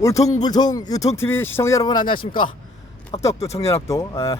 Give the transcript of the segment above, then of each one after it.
울퉁불퉁 유통TV 시청자 여러분 안녕하십니까? 학도학도 청년학도 어,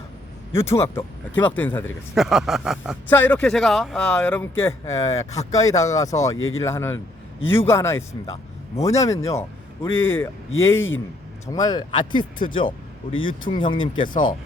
유통학도 김학도 인사드리겠습니다. 자 이렇게 제가 아, 여러분께 에, 가까이 다가가서 얘기를 하는 이유가 하나 있습니다. 뭐냐면요 우리 예인 정말 아티스트죠? 우리 유퉁 형님께서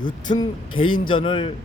유퉁 개인전을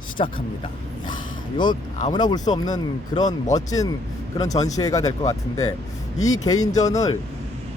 시작합니다. 이야, 이거 아무나 볼 수 없는 그런 멋진 그런 전시회가 될 것 같은데 이 개인전을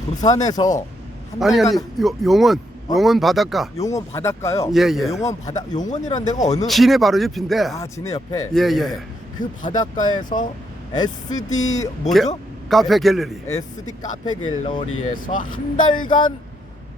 부산에서 한 아니 달간 아니 요, 용원 용원 바닷가 용원 바닷가요. 예, 예. 용원 바다 용원이란 데가 어느 진해 바로 옆인데 아 진해 옆에. 예, 예. 그 바닷가에서 SD 뭐죠? 카페 갤러리 SD 카페 갤러리에서 한 달간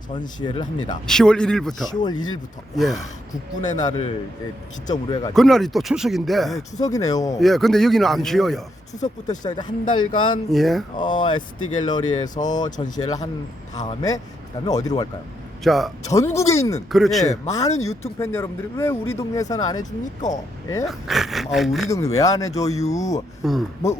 전시회를 합니다. 10월 1일부터 10월 1일부터. 예 국군의 날을 예, 기점으로 해가지고. 그날이 또 추석인데 네, 추석이네요. 예 근데 여기는 안 네. 쉬어요 추석부터 시작해서 한 달간 예. 어, SD 갤러리에서 전시회를 한 다음에 그다음에 어디로 갈까요? 자 전국에 있는 그렇지. 예, 많은 유튜브 팬 여러분들이 왜 우리 동네에서는 안 해줍니까? 예? 아 우리 동네 왜 안 해줘요? 음. 뭐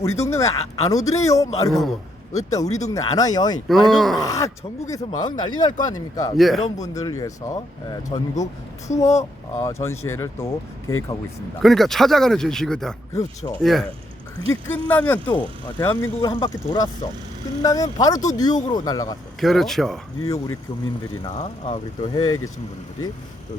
우리 동네 왜 안 오더래요? 말고 음. 어따 우리 동네 안 와요? 막 음. 이런 막 전국에서 막 난리 날 거 아닙니까? 예. 그런 분들을 위해서 예, 전국 투어 어, 전시회를 또 계획하고 있습니다. 그러니까 찾아가는 전시거든 그렇죠. 예. 그게 끝나면 또 어, 대한민국을 한 바퀴 돌았어. 끝나면 바로 또 뉴욕으로 날아갔어. 그렇죠 뉴욕 우리 교민들이나 아, 우리 또 해외에 계신 분들이 또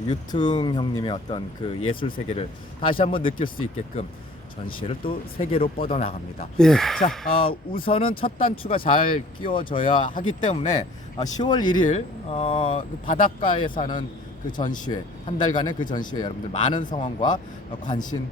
유퉁 형님의 어떤 그 예술 세계를 다시 한번 느낄 수 있게끔 전시회를 또 세계로 뻗어 나갑니다. 예 자, 아, 우선은 첫 단추가 잘 끼워져야 하기 때문에 아, 10월 1일 어, 그 바닷가에 사는 그 전시회 한 달간의 그 전시회 여러분들 많은 성원과 어, 관심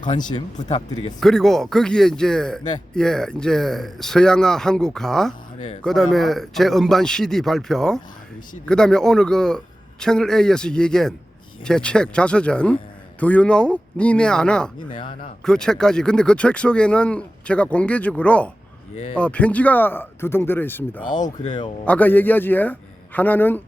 관심 부탁드리겠습니다. 그리고 거기에 이제 네. 예 이제 서양화 한국화 아, 네. 그다음에 서양화, 제. 음반 CD 발표 아, 여기 CD. 그다음에 오늘 그 채널 A에서 얘기한 제 책 자서전 네. Do you know? 니네 아나 니네 아나. 그 책까지 근데 그 책 속에는 제가 공개적으로 예. 어, 편지가 두 통 들어 있습니다. 어우 그래요. 아까 얘기하지 예? 예, 하나는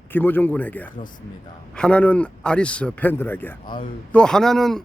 김호중 군에게, 그렇습니다. 하나는 아리스 팬들에게, 아유 또 하나는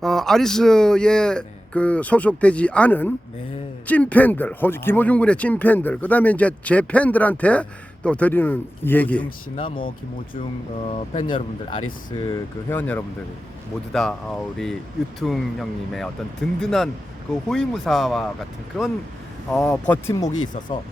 어, 아리스에 네. 그 소속되지 않은 네. 찐 팬들, 호주 아. 김호중 군의 찐 팬들, 그다음에 이제 제 팬들한테 또 드리는 얘기. 김호중 씨나 뭐 김호중 어, 팬 여러분들, 아리스 그 회원 여러분들 모두 다 어, 우리 유퉁 형님의 어떤 든든한 그 호위무사와 같은 그런 어, 버팀목이 있어서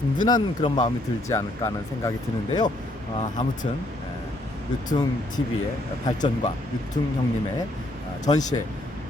든든한 그런 마음이 들지 않을까 하는 생각이 드는데요. 아, 아무튼 에, 유퉁 TV의 발전과 유퉁 형님의 어, 전시회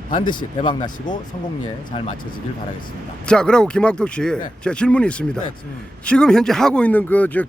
반드시 대박 나시고 성공리에 잘 마쳐지길 바라겠습니다. 자, 그리고 김학덕 씨, 네. 제 질문이 있습니다. 네, 지금 지금 현재 하고 있는 그저